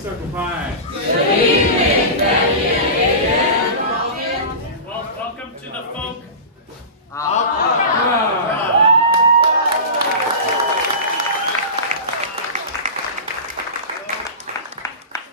Circle Pine. Well, welcome to the folk.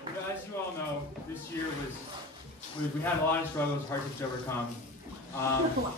Well, As you all know, this year was, we, we had a lot of struggles, hardships to overcome. Um,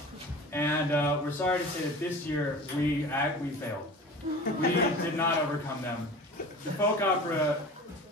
and uh, we're sorry to say that this year we, we failed. We did not overcome them. The folk opera,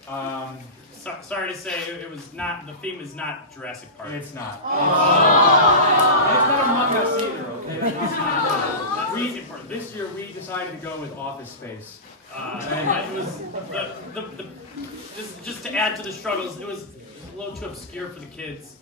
um, So, sorry to say, it, it was not. The theme is not Jurassic Park. it's not. It's not Among Us either, okay? That's not- We, the important. this year we decided to go with Office Space. Uh, it was the, the, the, this, just to add to the struggles. It was a little too obscure for the kids.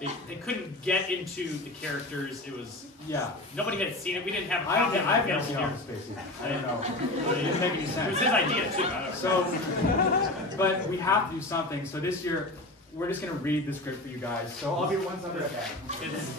They, they couldn't get into the characters. It was Yeah. nobody had seen it. We didn't have a I copy haven't, of I it haven't seen. Office Space either. I don't know. It didn't make any sense. It was his idea too. I don't know. So, but we have to do something. So this year, we're just gonna read the script for you guys. So I'll be one number that. It's,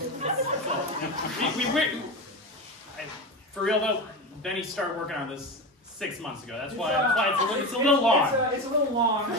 we, we, we, I, for real though, Benny started working on this six months ago. That's why, that's why it's a, little- it's a little long. It's a, it's a little long.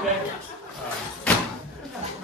okay. Um,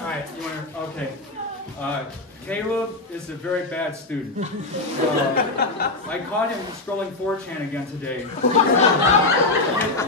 All right. You want to? Okay. Uh, Caleb is a very bad student. Uh, I caught him scrolling 4chan again today.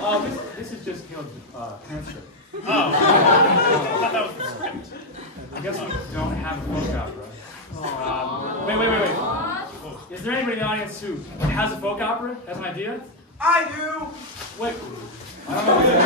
Oh, this, this is just Caleb's uh, transcript. Oh, I thought that was the. I guess we don't have a folk opera. Um, wait, wait, wait, wait. Is there anybody in the audience who has a folk opera? Has an idea? I do. Wait. I don't know.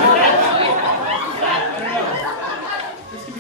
I don't know.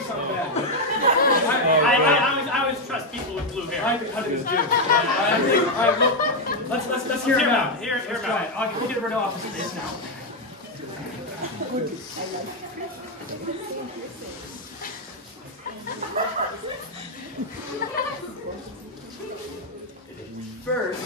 This could be something bad. I, I, I, always, I always trust people with blue I hair. have to cut this dude. All right, well, let's let's let's hear Hear him him out. out. Hear, hear Let's him out. it. I'll, we'll get rid of office space now. First,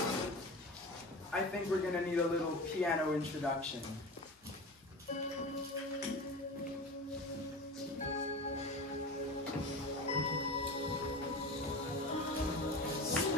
I think we're gonna need a little piano introduction.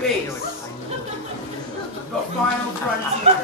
The final frontier.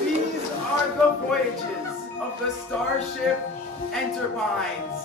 These are the voyages of the starship Enterprise.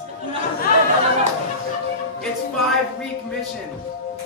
Its five-week mission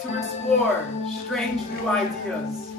to explore strange new ideas,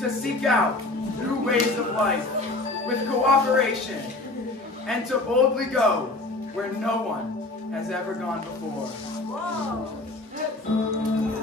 to seek out new ways of life with cooperation, and to boldly go where no one has ever gone before. Captain's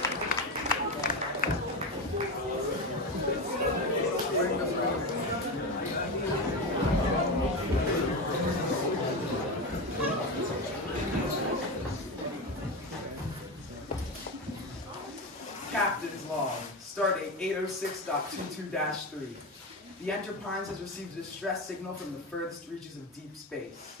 furthest reaches of deep space.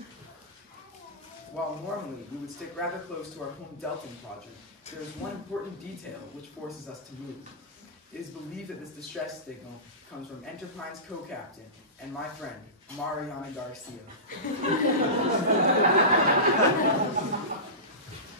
While normally we would stick rather close to our home Delton project, there is one important detail which forces us to move. It is believed that this distress signal comes from Enterprise co-captain and my friend, Mariana Garcia.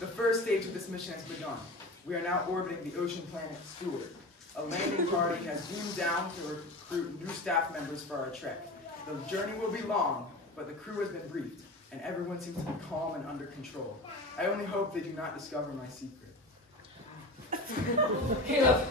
The first stage of this mission has begun. We are now orbiting the ocean planet Stewart. A landing party has zoomed down to recruit new staff members for our trek. The journey will be long, but the crew has been briefed, and everyone seems to be calm and under control. I only hope they do not discover my secret. Caleb!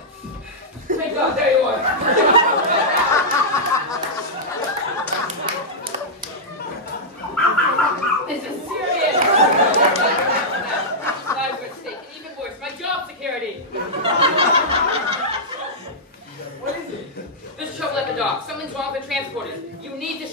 Thank God there you are!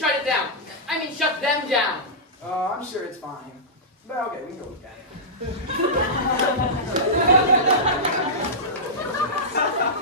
shut it down. I mean, shut them down. Oh, uh, I'm sure it's fine. But okay, we can go at it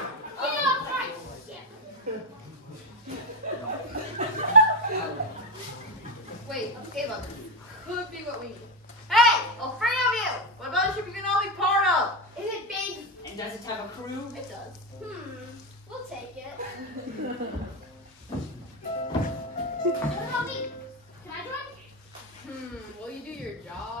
you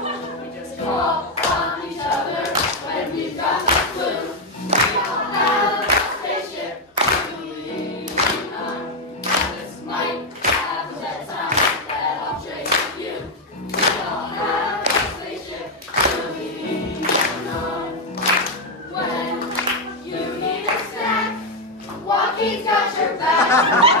Ha ha ha!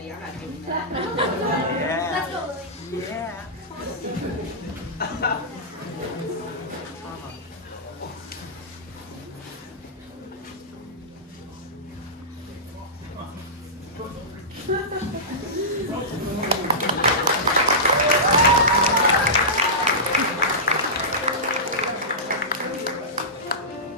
Hate spaghetti. I'm not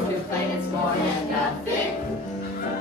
Don't it's more than nothing.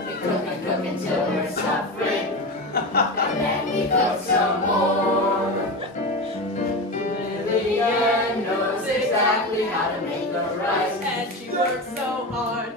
We cook and cook until we're suffering. And then we cook some more. Lillian knows exactly how to make the rice. And she works so hard.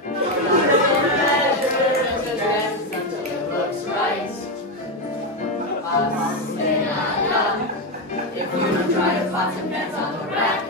If you don't try to pot and pans on the rack,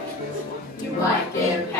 you might give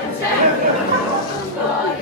Check it.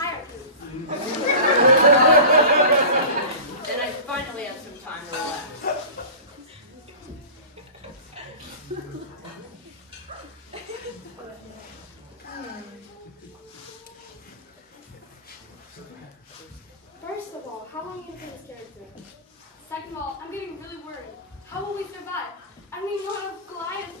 I mean, of Goliath's.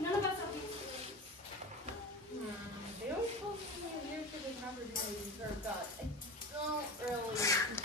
None of us have these things. Hmm. They always told me a year to God. I don't really.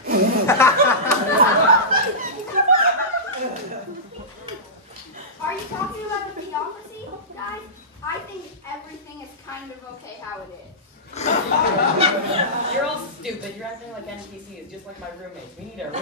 Are you talking about the theocracy, guys? I think everything is kind of okay how it is. You're all stupid. You're acting like NPCs, just like my roommates. We need a real.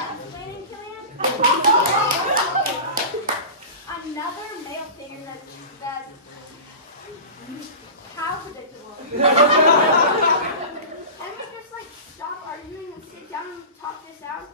another male thing that, that how predictable. and we just like stop arguing and sit down and talk this out.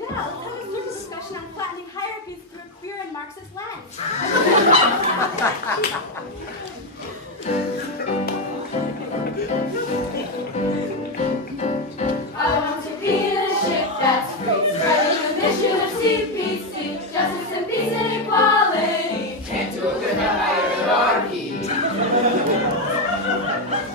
Yeah, let me a discussion on flattening hierarchies through a queer and Marxist lens.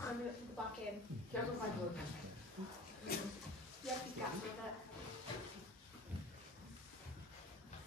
Put the back in.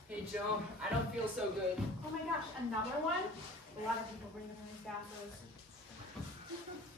Hey Joan, I don't feel so good. Oh my gosh, another one? A lot of people bring them in these gases.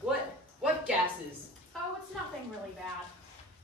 What? What gases? Oh, it's nothing really bad.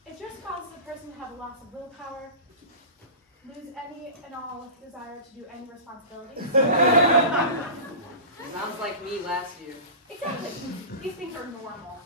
It just causes a person to have a loss of willpower, lose any and all desire to do any responsibilities. Sounds like me last year. Exactly. These things are normal.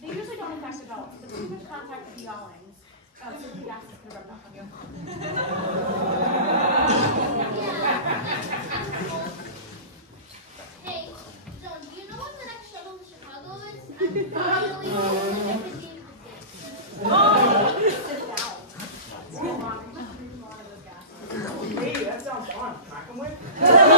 They usually don't affect adults, but too much contact with the young ones. Oh, um, so the gas is going to rub off on you.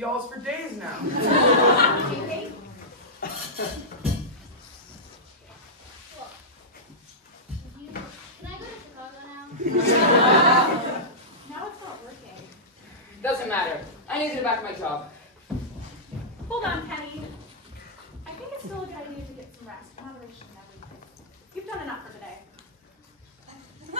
y'alls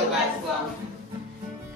your last.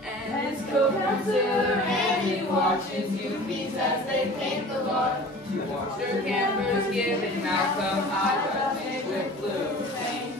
And his co-pastor, he watches youth as they paint the lawn. To watch their campers giving Malcolm eyebrows with blue paint.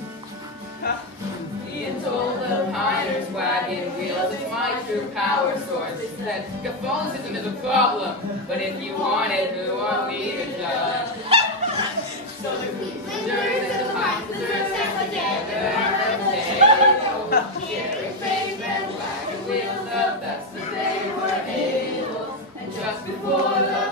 He told the miners wagon wheels is my true power source. That Catholicism is a problem, but if you want it, who are we to judge? so the, the, and the, the,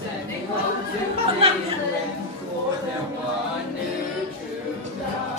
sending hope to for their one true God.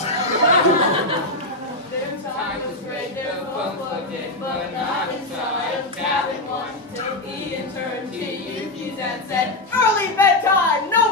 their time was great, their hope was big, but not inside cabin one. Till he in turn to youth, and said, Early bedtime, no!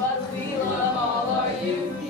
but we love all our youth.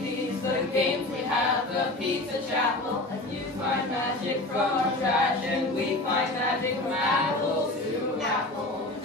The games we have, the pizza chapel, and you find magic from our trash, and we find magic from apples to apples.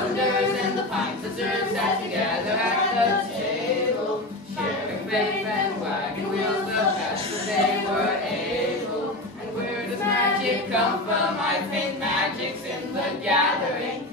Sisters and the pints pine sisters sat together at the table, sharing faith and wagon wheels the best that they were able. And where does magic come from? I think magic's in the gathering.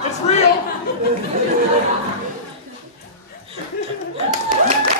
It's real.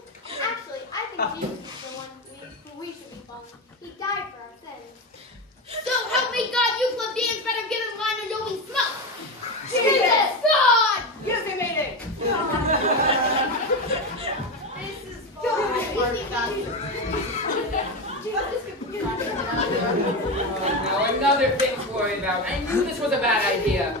other to worry about. I knew this was a bad idea.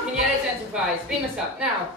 Can you enterprise? Beam us up, now.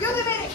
You're the medic!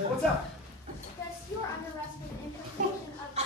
What's up? Chris, you are under arrest for the implication of the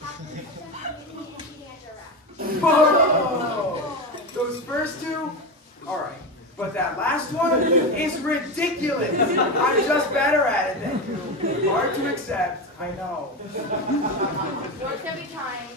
captain's attempted mutiny and cheating at your raft. Those first two, all right. But that last one is ridiculous. I'm just better at it than you. Hard to accept, I know. Yours can be time.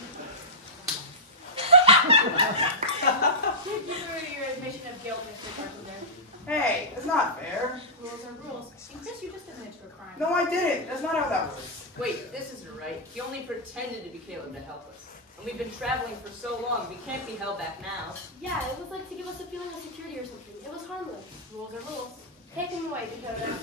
Thank you for your admission of guilt, Mr. Carpenter. Hey, that's not fair. Rules are rules. And Chris, you just admitted to a crime. No, I didn't. That's not how that works. Wait, this isn't right. He only pretended to be Caleb to help us. And we've been traveling for so long, we can't be held back now. Yeah, it was like to give us a feeling of security or something. It was harmless. Rules are rules. Take him away, Dakota.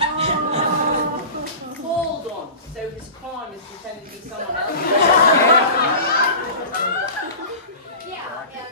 Oh, hold on. So his crime is pretending to be someone else? Yeah, yeah.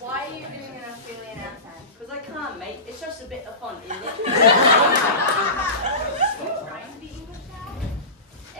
Why are you doing an Australian accent? Because I can't, mate. It's just a bit of fun, isn't it? Trying to be English now?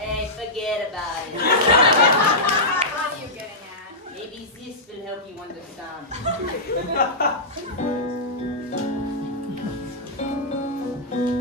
Hey, forget about it. What are you getting at? Maybe this will help you understand.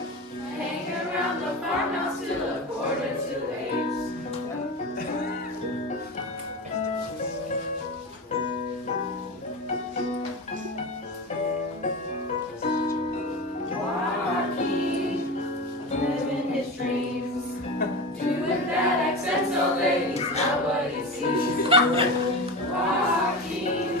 Walking,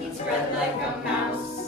he spread like a mouse.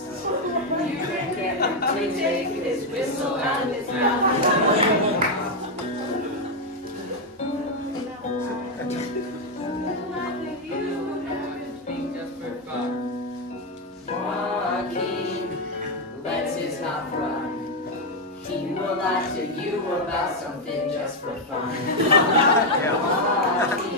Take his whistle out of his mouth.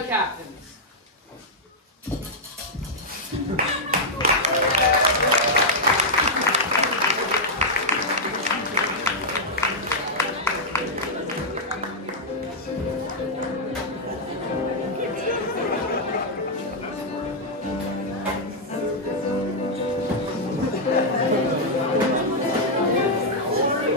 Finally find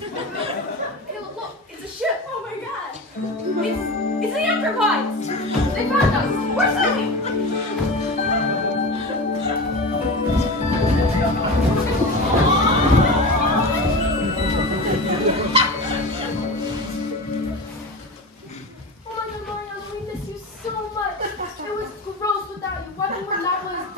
Caleb, look, it's a ship. Oh my god. It's, it's the Enterprise. They found us. We're sailing.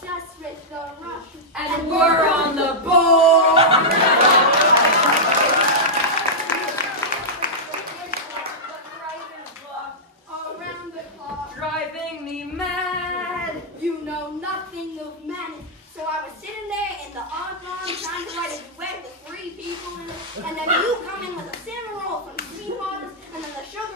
The Russian. and we're